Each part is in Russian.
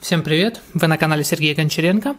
Всем привет! Вы на канале Сергея Гончаренко.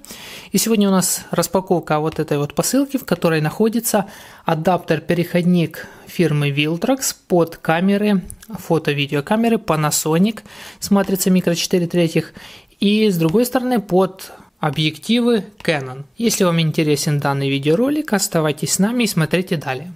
И сегодня у нас распаковка вот этой вот посылки, в которой находится адаптер-переходник фирмы Viltrox под камеры, фото-видеокамеры Panasonic с матрицей микро 4 третьих и с другой стороны под объективы Canon. Если вам интересен данный видеоролик, оставайтесь с нами и смотрите далее.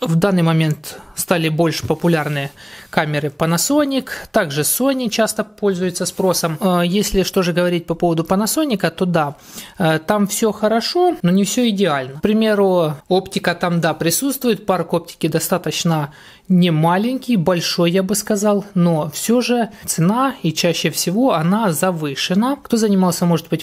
В данный момент стали больше популярны камеры Panasonic, также Sony часто пользуется спросом. Э, если что же говорить по поводу Panasonic, то да, э, там все хорошо, но не все идеально. К примеру, оптика там, да, присутствует, парк оптики достаточно не маленький, большой, я бы сказал, но все же цена и чаще всего она завышена. Кто занимался, может быть,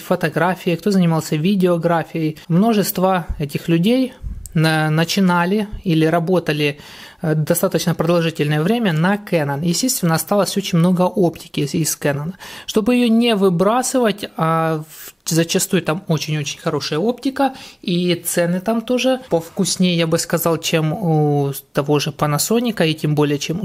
фотографией, кто занимался видеографией, множество этих людей начинали или работали э, достаточно продолжительное время на Canon. Естественно, осталось очень много оптики из Canon. Чтобы ее не выбрасывать, а зачастую там очень-очень хорошая оптика, и цены там тоже повкуснее, я бы сказал, чем у того же Panasonic, и тем более, чем у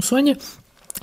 Sony.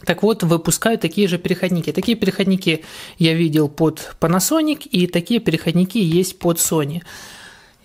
Так вот, выпускают такие же переходники. Такие переходники я видел под Panasonic, и такие переходники есть под Sony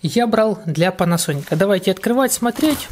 я брал для Panasonic. Давайте открывать, смотреть.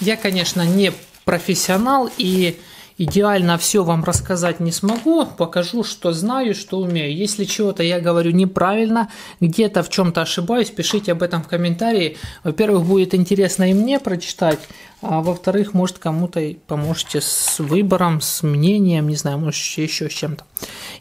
Я, конечно, не профессионал и идеально все вам рассказать не смогу, покажу, что знаю, что умею. Если чего-то я говорю неправильно, где-то в чем-то ошибаюсь, пишите об этом в комментарии. Во-первых, будет интересно и мне прочитать, а во-вторых, может кому-то поможете с выбором, с мнением, не знаю, может еще с чем-то.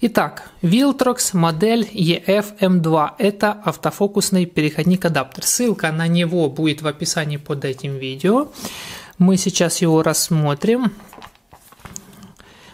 Итак, Viltrox модель EF-M2 – это автофокусный переходник-адаптер. Ссылка на него будет в описании под этим видео. Мы сейчас его рассмотрим.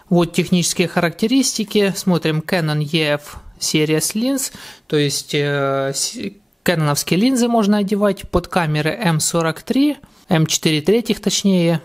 Вот технические характеристики. Смотрим Canon EF Series Lens, то есть э, кэноновские линзы можно одевать под камеры M43, M4 третьих точнее.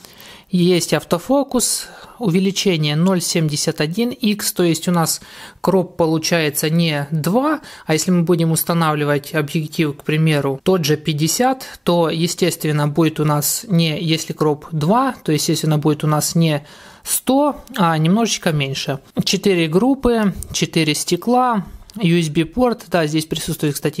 Есть автофокус, увеличение 0,71x, то есть у нас кроп получается не 2, а если мы будем устанавливать объектив, к примеру, тот же 50, то, естественно, будет у нас не, если кроп 2, то, естественно, будет у нас не 100, а немножечко меньше. 4 группы, 4 стекла, USB-порт, да, здесь присутствует, кстати,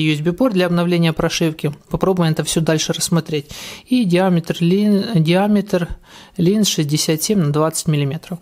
USB-порт для обновления прошивки. Попробуем это все дальше рассмотреть. И диаметр, лин, диаметр линз 67 на 20 мм.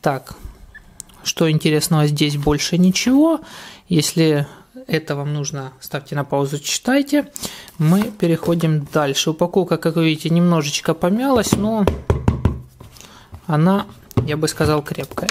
Так, что интересного здесь больше ничего. Если это вам нужно, ставьте на паузу, читайте. Мы переходим дальше. Упаковка, как вы видите, немножечко помялась, но она, я бы сказал, крепкая.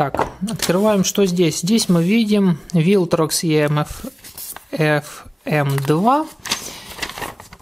Так, открываем, что здесь. Здесь мы видим Viltrox EMF FM2.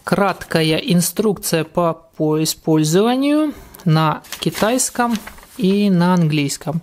Краткая инструкция по, по использованию на китайском и на английском.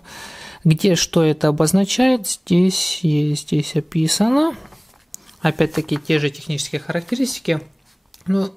Где что это обозначает, здесь есть, здесь описано. Опять-таки те же технические характеристики. Ну,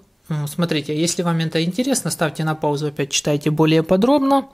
смотрите, если вам это интересно, ставьте на паузу, опять читайте более подробно.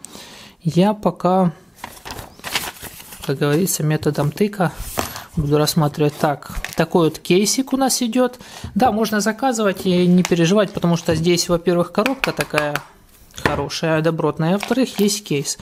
Я пока как говорится, методом тыка буду рассматривать так. Такой вот кейсик у нас идет. Да, можно заказывать и не переживать, потому что здесь, во-первых, коробка такая хорошая, добротная, а во-вторых, есть кейс.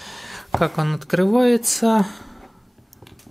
Как он открывается.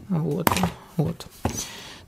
Вот, вот.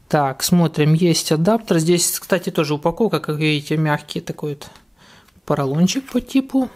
Так, смотрим, есть адаптер. Здесь, кстати, тоже упаковка, как видите, мягкий такой вот поролончик по типу.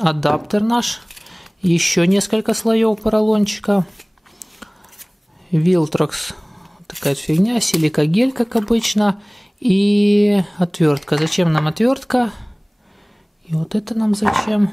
Адаптер наш. Еще несколько слоев поролончика. Вилтрокс, такая фигня, силикогель, как обычно, и отвертка. Зачем нам отвертка? И вот это нам зачем?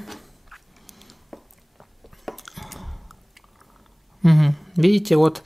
Угу. Видите, вот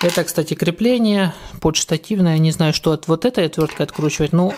это, кстати, крепление подштативное. Не знаю, что от вот этой отверткой откручивать, но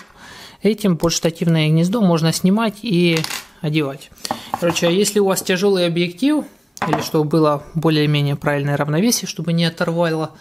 этим подштативное гнездо можно снимать и одевать. Короче, а если у вас тяжелый объектив, или чтобы было более-менее правильное равновесие, чтобы не оторвало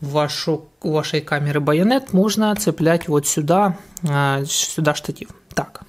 вашу, вашей камеры байонет, можно цеплять вот сюда, а, сюда штатив. Так,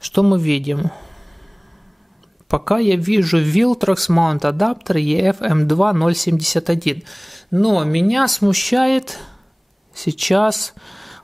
что мы видим? Пока я вижу Viltrox Mount адаптер EF-M2-071. Но меня смущает сейчас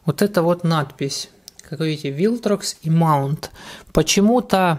вот эта вот надпись. Как вы видите, Viltrox и Mount. Почему-то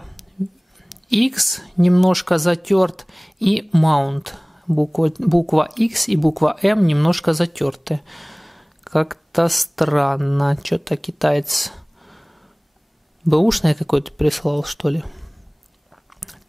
X немножко затерт и Mount. буква, буква X и буква M немножко затерты. Как-то странно. Что-то китаец бэушное какой-то прислал, что ли.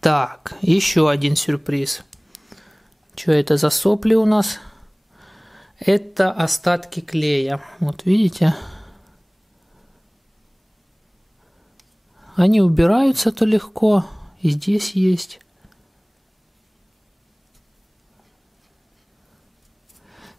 Так, еще один сюрприз. Что это за сопли у нас? Это остатки клея. Вот видите? Они убираются-то легко. И здесь есть.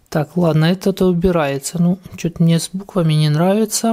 Так, ладно, это-то убирается. Ну, что-то мне с буквами не нравится.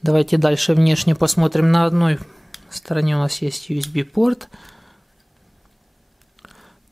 Давайте дальше внешне посмотрим. На одной стороне у нас есть USB-порт.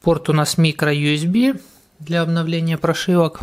Порт у нас micro-USB для обновления прошивок.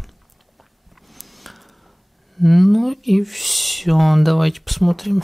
Ну и все. Давайте посмотрим,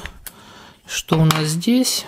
что у нас здесь.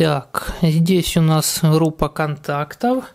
Так, здесь у нас группа контактов.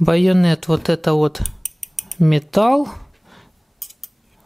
Байонет вот это вот металл.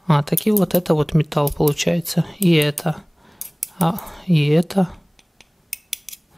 А, таки вот это вот металл получается. И это. А, и это.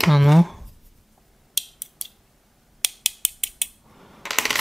А ну.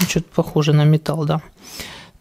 Что-то похоже на металл, да.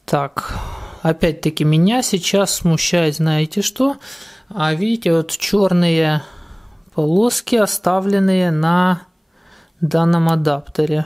Так, опять-таки меня сейчас смущает, знаете что? А видите, вот черные полоски, оставленные на данном адаптере.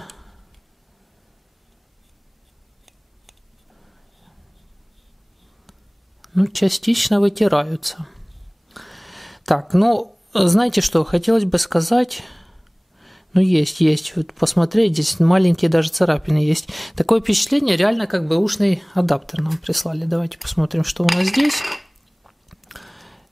Ну, частично вытираются. Так, ну, знаете что, хотелось бы сказать ну, есть, есть. Вот посмотреть, здесь маленькие даже царапины есть. Такое впечатление, реально как бы ушный адаптер нам прислали. Давайте посмотрим, что у нас здесь.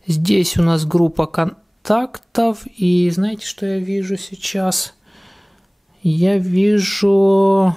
Здесь у нас группа контактов. И знаете, что я вижу сейчас? Я вижу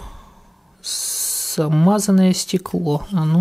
замазанное стекло. А ну...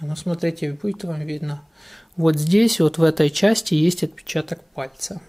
Ну, смотрите, будет вам видно. Вот здесь, вот в этой части есть отпечаток пальца.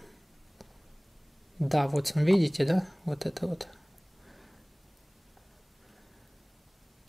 Да, вот видите, да? Вот это вот.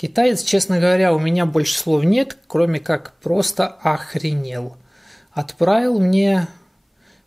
Китаец, честно говоря, у меня больше слов нет, кроме как просто охренел. Отправил мне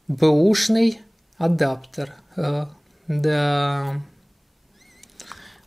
бэушный адаптер. Э, да.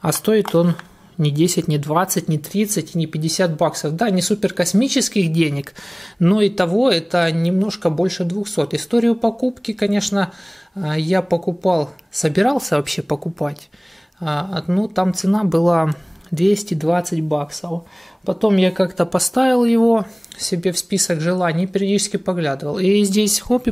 А стоит он не 10, не 20, не 30, не 50 баксов. Да, не супер космических денег, но и того это немножко больше 200. Историю покупки, конечно, а, я покупал, собирался вообще покупать. А, ну, там цена была 220 баксов. Потом я как-то поставил его себе в список желаний, периодически поглядывал. И здесь, хоп, и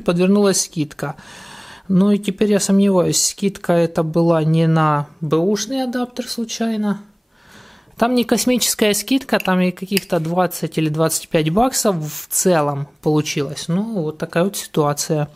подвернулась скидка. Ну и теперь я сомневаюсь, скидка это была не на бэушный адаптер случайно, там не космическая скидка, там и каких-то 20 или 25 баксов в целом получилось. Ну, вот такая вот ситуация.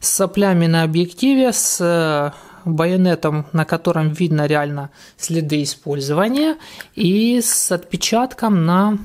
С соплями на объективе, с э, байонетом, на котором видно реально следы использования, и с отпечатком на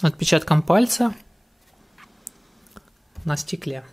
отпечатком пальца на стекле.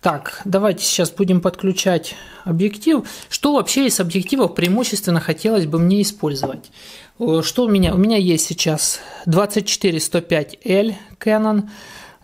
Так, давайте сейчас будем подключать объектив. Что вообще из объективов преимущественно хотелось бы мне использовать? Что у меня? У меня есть сейчас 24-105L Canon,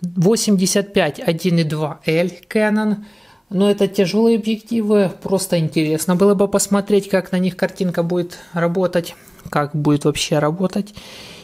85 1.2L Canon. Но это тяжелые объективы, просто интересно было бы посмотреть, как на них картинка будет работать, как будет вообще работать.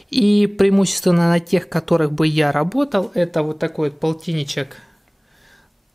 И преимущественно на тех, которых бы я работал, это вот такой вот полтинничек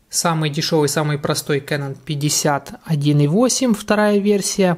Самый дешевый, самый простой Canon 51.8, вторая версия.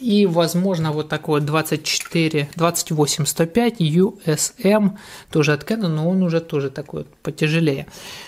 И, возможно, вот такой 24, 28 105 USM, тоже от Canon, но он уже тоже такой потяжелее.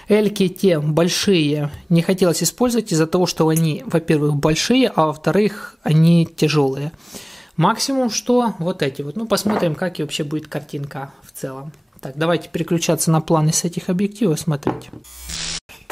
Эльки те большие не хотелось использовать из-за того, что они, во-первых, большие, а во-вторых, они тяжелые. Максимум, что вот эти вот. Ну, посмотрим, как и вообще будет картинка в целом. Так, давайте переключаться на планы с этих объективов, смотреть.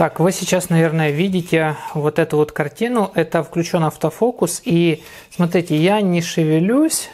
Так, вы сейчас, наверное, видите вот эту вот картину. Это включен автофокус. И смотрите, я не шевелюсь.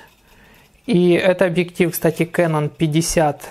И это объектив, кстати, Canon 50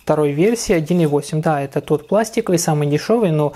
второй версии 1.8. Да, это тот пластиковый, самый дешевый, но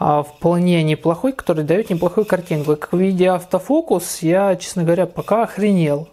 а, вполне неплохой, который дает неплохую картинку. И как видя автофокус, я, честно говоря, пока охренел.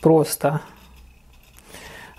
Просто.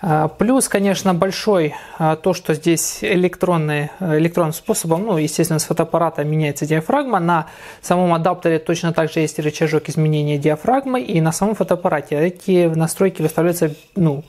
А, плюс, конечно, большой а, то, что здесь электронный, электронным способом, ну, естественно, с фотоаппарата меняется диафрагма. На самом адаптере точно так же есть рычажок изменения диафрагмы, и на самом фотоаппарате эти настройки выставляются, ну,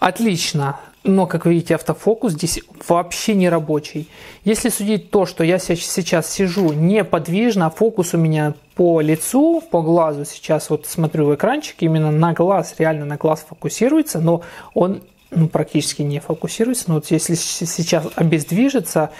отлично. Но, как видите, автофокус здесь вообще не рабочий. Если судить то, что я сейчас сижу неподвижно, а фокус у меня по лицу, по глазу, сейчас вот смотрю в экранчик, именно на глаз, реально на глаз фокусируется, но он ну, практически не фокусируется. Но вот если сейчас обездвижится,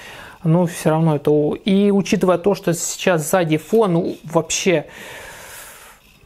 ну, все равно это... И учитывая то, что сейчас сзади фон ну, вообще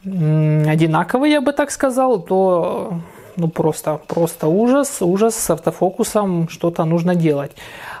одинаковый, я бы так сказал, то ну просто, просто ужас, ужас с автофокусом что-то нужно делать.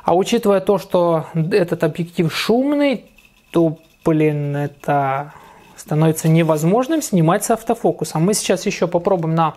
А учитывая то, что этот объектив шумный, то, блин, это становится невозможным снимать с автофокусом. Мы сейчас еще попробуем на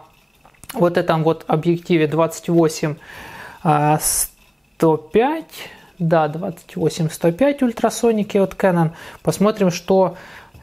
вот этом вот объективе 28 105, а, да, 28 105 ультрасоники от Canon. Посмотрим, что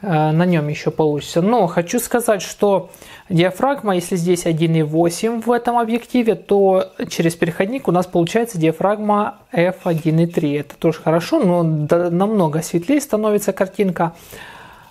на нем еще получится. Но хочу сказать, что диафрагма, если здесь 1.8 в этом объективе, то через переходник у нас получается диафрагма f1.3. Это тоже хорошо, но намного светлее становится картинка.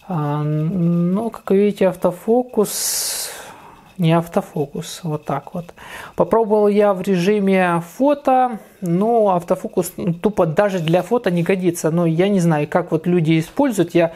А, но, как вы видите, автофокус не автофокус, вот так вот. Попробовал я в режиме фото, но автофокус ну, тупо даже для фото не годится. Но я не знаю, как вот люди используют. Я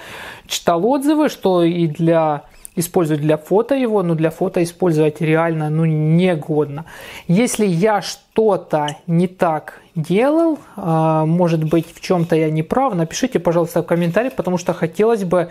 читал отзывы, что и для использовать для фото его, но для фото использовать реально ну, негодно. Если я что-то не так делал, а, может быть в чем-то я не прав, напишите, пожалуйста, в комментарии, потому что хотелось бы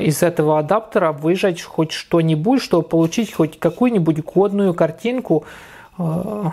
из этого адаптера выжать хоть что-нибудь, чтобы получить хоть какую-нибудь годную картинку а,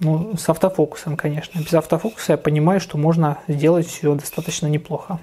ну, с автофокусом, конечно. Без автофокуса я понимаю, что можно сделать все достаточно неплохо.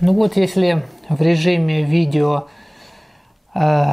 Ну вот, если в режиме видео, э,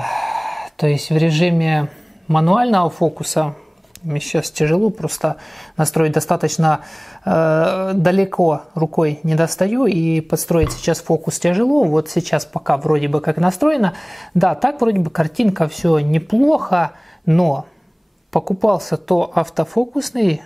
то есть в режиме мануального фокуса мне сейчас тяжело просто настроить достаточно э, далеко рукой не достаю и подстроить сейчас фокус тяжело. Вот сейчас пока вроде бы как настроено. Да, так вроде бы картинка все неплохо, но покупался то автофокусный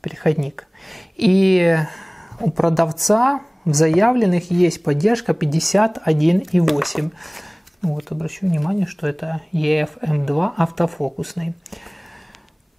переходник и у продавца в заявленных есть поддержка 51,8. Вот, обращу внимание, что это EFM2 автофокусный.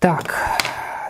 Так,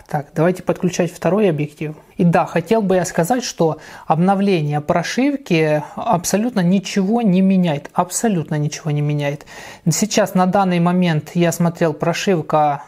так, давайте подключать второй объектив. И да, хотел бы я сказать, что обновление прошивки абсолютно ничего не меняет. Абсолютно ничего не меняет. Сейчас на данный момент я смотрел прошивка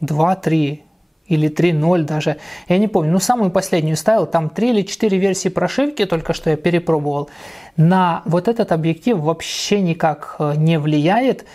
2.3 или 3.0 даже, я не помню, ну самую последнюю ставил, там 3 или 4 версии прошивки только что я перепробовал. На вот этот объектив вообще никак э, не влияет.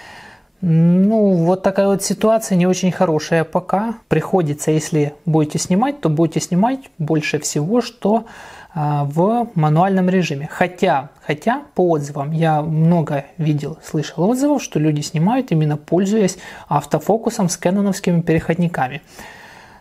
Ну, вот такая вот ситуация не очень хорошая пока. Приходится, если будете снимать, то будете снимать больше всего, что а, в мануальном режиме. Хотя, хотя по отзывам я много видел, слышал отзывов, что люди снимают именно пользуясь автофокусом с кэноновскими переходниками.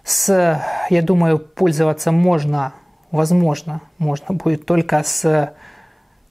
С, я думаю, пользоваться можно, возможно, можно будет только с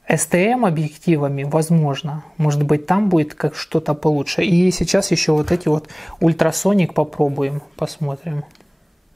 STM объективами, возможно, может быть там будет как что-то получше. И сейчас еще вот эти вот ультрасоник попробуем, посмотрим,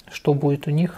что будет у них.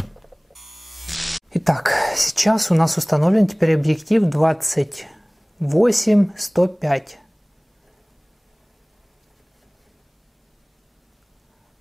Итак, сейчас у нас установлен теперь объектив 28-105.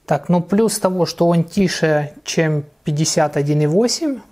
Так, ну плюс того, что он тише, чем 51,8,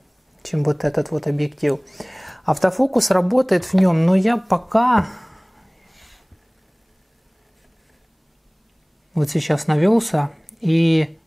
чем вот этот вот объектив, Автофокус работает в нем, но я пока вот сейчас навелся и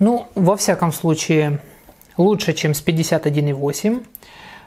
Ну, во всяком случае, лучше, чем с 51,8,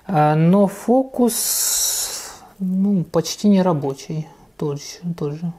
э, но фокус ну, почти не рабочий, тот же. Тот же.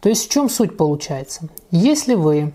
То есть в чем суть получается? Если вы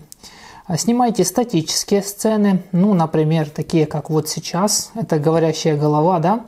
снимаете статические сцены, ну, например, такие, как вот сейчас, это говорящая голова, да,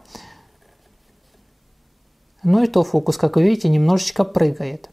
ну и то фокус, как вы видите, немножечко прыгает.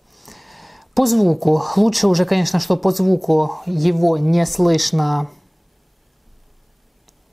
По звуку. Лучше уже, конечно, что по звуку его не слышно.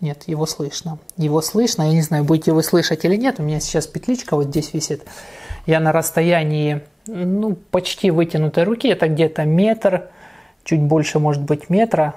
Нет, его слышно. Его слышно. Я не знаю, будете вы слышать или нет. У меня сейчас петличка вот здесь висит. Я на расстоянии, ну, почти вытянутой руки. Это где-то метр, чуть больше, может быть, метра.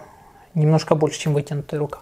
Немножко больше, чем вытянутая рука.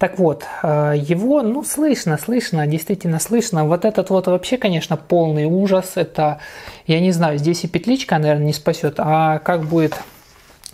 Так вот, э, его, ну, слышно, слышно, действительно слышно. Вот этот вот вообще, конечно, полный ужас. Это, я не знаю, здесь и петличка, наверное, не спасет. А как будет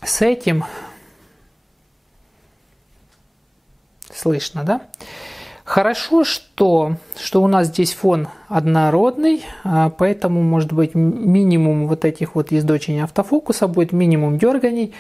с этим? Слышно, да? Хорошо, что, что у нас здесь фон однородный, а поэтому, может быть, минимум вот этих вот ездочений автофокуса будет, минимум дерганий,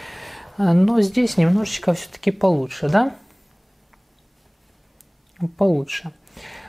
но здесь немножечко все-таки получше, да? Получше.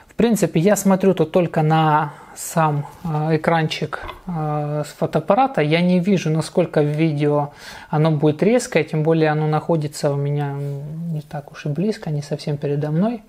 В принципе, я смотрю тут только на сам э, экранчик э, с фотоаппарата. Я не вижу, насколько видео оно будет резкое, тем более оно находится у меня не так уж и близко, не совсем передо мной.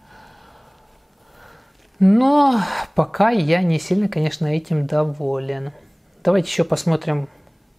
Но пока я не сильно, конечно, этим доволен. Давайте еще посмотрим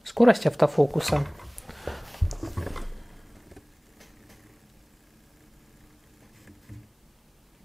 скорость автофокуса.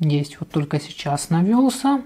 Есть вот только сейчас навелся.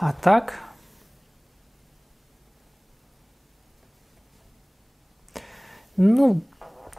А так... Ну,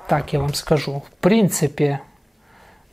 так я вам скажу. В принципе,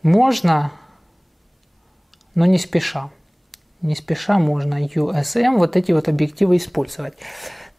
можно, но не спеша. Не спеша можно USM вот эти вот объективы использовать.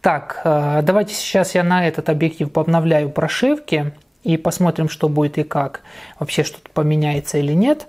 Так, э, давайте сейчас я на этот объектив пообновляю прошивки и посмотрим, что будет и как. Вообще что-то поменяется или нет.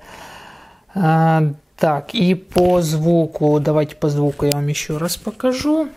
А, так, и по звуку, давайте по звуку я вам еще раз покажу.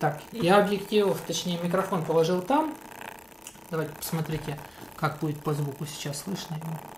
Так, я объектив, точнее микрофон положил там. Давайте посмотрите, как будет по звуку сейчас слышно его.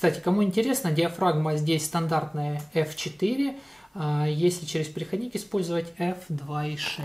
Кстати, кому интересно, диафрагма здесь стандартная f4, а, если через переходник использовать f2.6.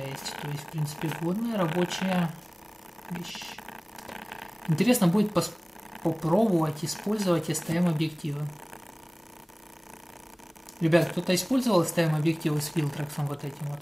То есть, в принципе, годная рабочая вещь. Интересно будет попробовать использовать STM объективы. Ребят, кто-то использовал STM объективы с филтрексом вот этим вот?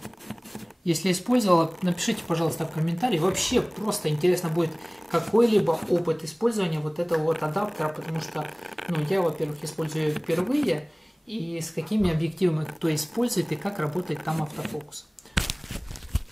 Если использовала, напишите, пожалуйста, в комментарии. Вообще просто интересно будет какой-либо опыт использования вот этого вот адаптера, потому что, ну, я, во-первых, использую впервые, и с какими объективами кто использует, и как работает там автофокус.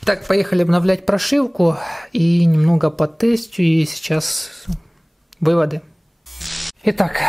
Так, поехали обновлять прошивку и немного по тесту, и сейчас выводы. Итак,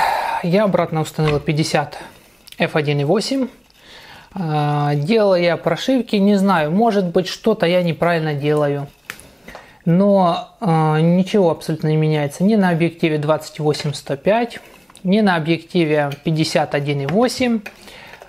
я обратно установил 50 f1.8 а, делая прошивки, не знаю, может быть что-то я неправильно делаю. Но э, ничего абсолютно не меняется ни на объективе 28-105, ни на объективе 51.8. Э,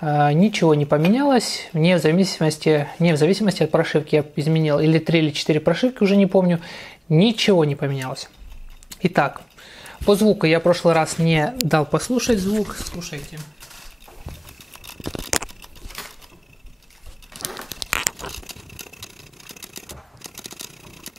а, ничего не поменялось, вне зависимости, не в зависимости от прошивки я изменил, или 3 или 4 прошивки, уже не помню, ничего не поменялось. Итак, по звуку я в прошлый раз не дал послушать звук, слушайте.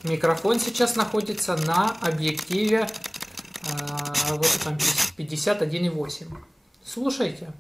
Микрофон сейчас находится на объективе э, вот там 51,8. Слушайте.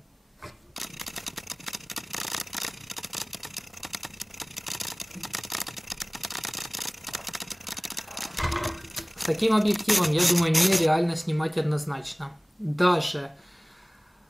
С таким объективом, я думаю, нереально снимать однозначно. Даже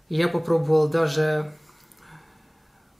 я попробовал даже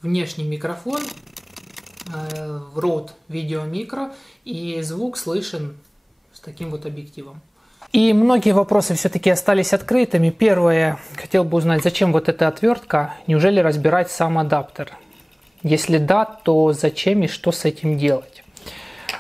внешний микрофон Э, в Video Micro, и звук слышен с таким вот объективом. И многие вопросы все-таки остались открытыми. Первое, хотел бы узнать, зачем вот эта отвертка? Неужели разбирать сам адаптер? Если да, то зачем и что с этим делать?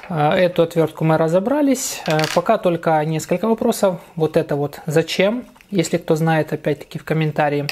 Э, эту отвертку мы разобрались. Э, пока только несколько вопросов. Вот это вот зачем? Если кто знает, опять-таки в комментарии.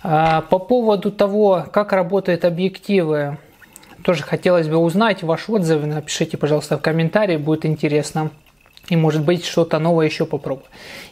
По поводу того, как работают объективы тоже хотелось бы узнать ваш отзыв. Напишите, пожалуйста, в комментарии, будет интересно. И может быть что-то новое еще попробую.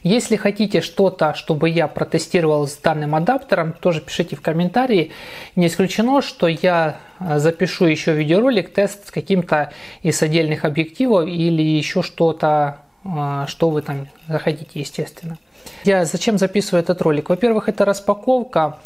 Если хотите что-то, чтобы я протестировал с данным адаптером, тоже пишите в комментарии. Не исключено, что я э, запишу еще видеоролик, тест с каким-то из отдельных объективов или еще что-то, э, что вы там захотите, естественно. Я зачем записываю этот ролик? Во-первых, это распаковка.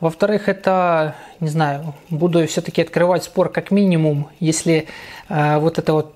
Во-вторых, это, не знаю, буду все-таки открывать спор как минимум, если э, вот это вот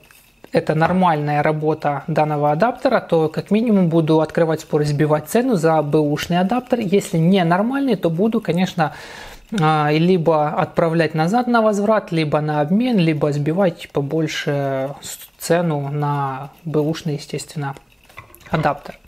это нормальная работа данного адаптера, то как минимум буду открывать спор и сбивать цену за бэушный адаптер. Если не нормальный, то буду, конечно, э, либо отправлять назад на возврат, либо на обмен, либо сбивать побольше цену на бэушный, естественно, адаптер.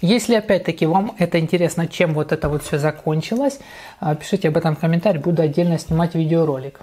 Если опять-таки вам это интересно, чем вот это вот все закончилось, а, пишите об этом в комментарии, буду отдельно снимать видеоролик.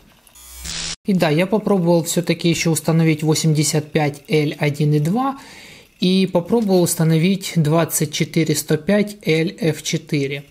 И да, я попробовал все-таки еще установить 85L1.2 и попробовал установить 24105LF4.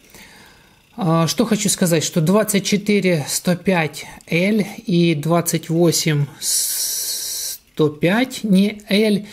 А, что хочу сказать, что 24105L и 28105 не L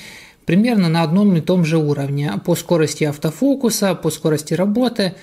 примерно на одном и том же уровне по скорости автофокуса, по скорости работы,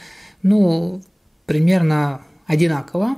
ну, примерно одинаково.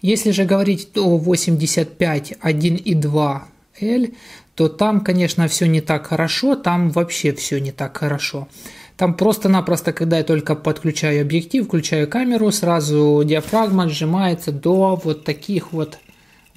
Если же говорить о 85 1.2 L, то там, конечно, все не так хорошо, там вообще все не так хорошо. Там просто-напросто, когда я только подключаю объектив, включаю камеру, сразу диафрагма сжимается до вот таких вот,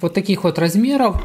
вот таких вот размеров.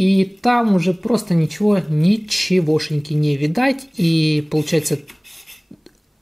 И там уже просто ничего, ничегошеньки не видать. И получается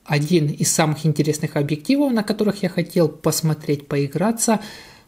один из самых интересных объективов, на которых я хотел посмотреть, поиграться,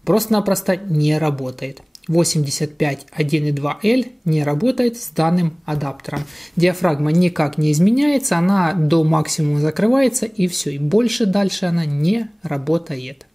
просто-напросто не работает. 85 1.2L не работает с данным адаптером. Диафрагма никак не изменяется, она до максимума закрывается и все, и больше дальше она не работает.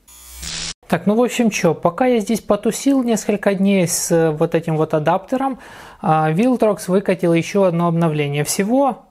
Так, ну в общем что, пока я здесь потусил несколько дней с э, вот этим вот адаптером, Viltrox а, выкатил еще одно обновление. Всего,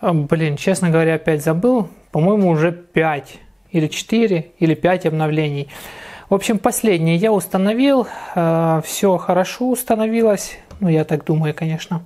а, блин, честно говоря, опять забыл, по-моему уже 5 или 4 или 5 обновлений. В общем, последнее я установил, а, все хорошо установилось, ну я так думаю, конечно.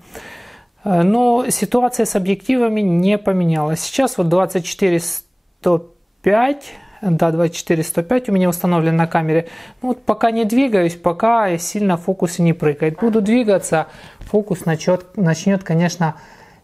Но ситуация с объективами не поменялась. Сейчас вот 24 105 да, 24-105 у меня установлен на камере. Ну, вот пока не двигаюсь, пока сильно фокус не прыгает. Буду двигаться, фокус начнет, начнет конечно,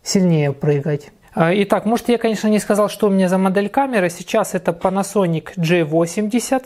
сильнее прыгать. А, итак, может я, конечно, не сказал, что у меня за модель камеры. Сейчас это Panasonic G80.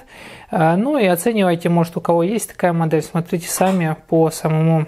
А, ну и оценивайте, может у кого есть такая модель, смотрите сами по самому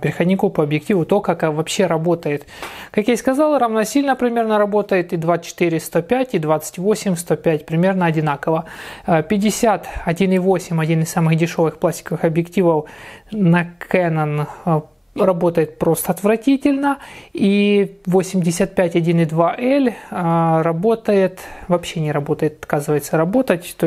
переходнику по объективу, то, как вообще работает. Как я и сказал, равносильно примерно работает и 24 105, и 28 105, примерно одинаково. 50 а, 1.8, один из самых дешевых пластиковых объективов на Canon а, работает просто отвратительно. И 85 1.2L работает, вообще не работает, отказывается работать. То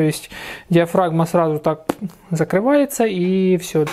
есть диафрагма сразу так закрывается и все,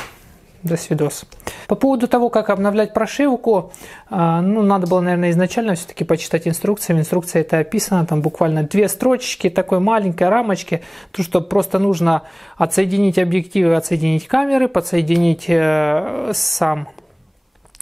до свидос. По поводу того, как обновлять прошивку, а, ну, надо было, наверное, изначально все-таки почитать инструкцию. В инструкции это описано, там буквально две строчки, такой маленькой рамочки, то, что просто нужно отсоединить объективы, отсоединить камеры, подсоединить э, сам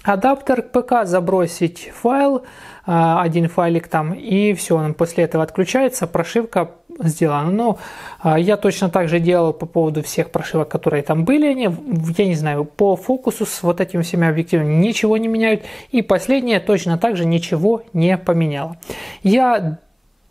адаптер к ПК, забросить файл, а, один файлик там, и все, он после этого отключается, прошивка сделано. Но а, я точно так же делал по поводу всех прошивок, которые там были. Они, я не знаю, по фокусу с вот этими всеми объективами ничего не меняют. И последнее точно так же ничего не поменяло. Я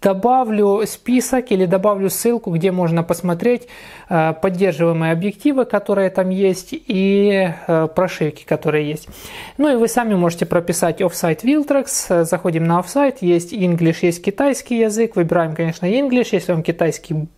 добавлю список или добавлю ссылку, где можно посмотреть э, поддерживаемые объективы, которые там есть, и э, прошивки, которые есть. Ну и вы сами можете прописать offsite Viltrex. Заходим на offsite, есть English, есть китайский язык. Выбираем, конечно, English, если вам китайский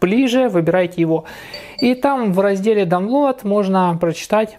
ближе, выбирайте его. И там в разделе download можно прочитать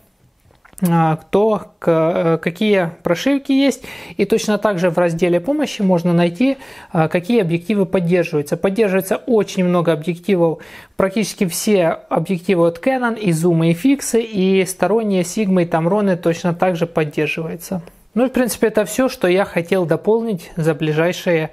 кто, э, какие прошивки есть. И точно так же в разделе помощи можно найти, а, какие объективы поддерживаются. Поддерживается очень много объективов, практически все объективы от Canon, и Zoom, и Fix, и сторонние Sigma и Tamron точно так же поддерживаются. Ну и в принципе это все, что я хотел дополнить за ближайшие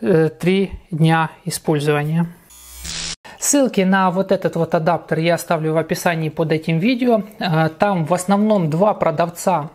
э, три дня использования. Ссылки на вот этот вот адаптер я оставлю в описании под этим видео. Э, там в основном два продавца,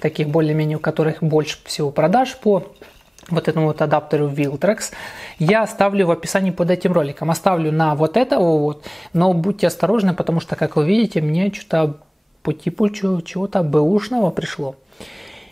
таких более-менее, у которых больше всего продаж по вот этому вот адаптеру Viltrex. Я оставлю в описании под этим роликом. Оставлю на вот этого вот, но будьте осторожны, потому что, как вы видите, мне что-то по типу чего-то бэушного пришло.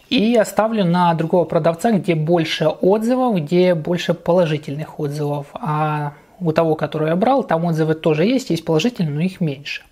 И оставлю на другого продавца, где больше отзывов, где больше положительных отзывов. А у того, который я брал, там отзывы тоже есть, есть положительные, но их меньше.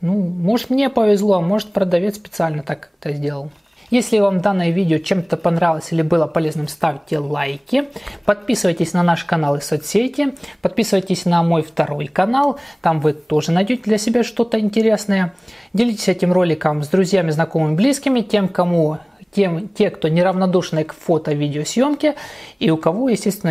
Ну, может мне повезло, а может продавец специально так это сделал. Если вам данное видео чем-то понравилось или было полезным, ставьте лайки, подписывайтесь на наш канал и соцсети, подписывайтесь на мой второй канал, там вы тоже найдете для себя что-то интересное. Делитесь этим роликом с друзьями, знакомыми, близкими, тем, кому тем, те, кто неравнодушны к фото-видеосъемке и у кого, естественно,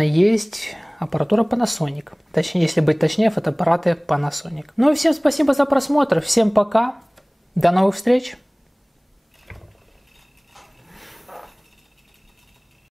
есть аппаратура Panasonic. Точнее, если быть точнее, фотоаппараты Panasonic. Ну и всем спасибо за просмотр. Всем пока. До новых встреч.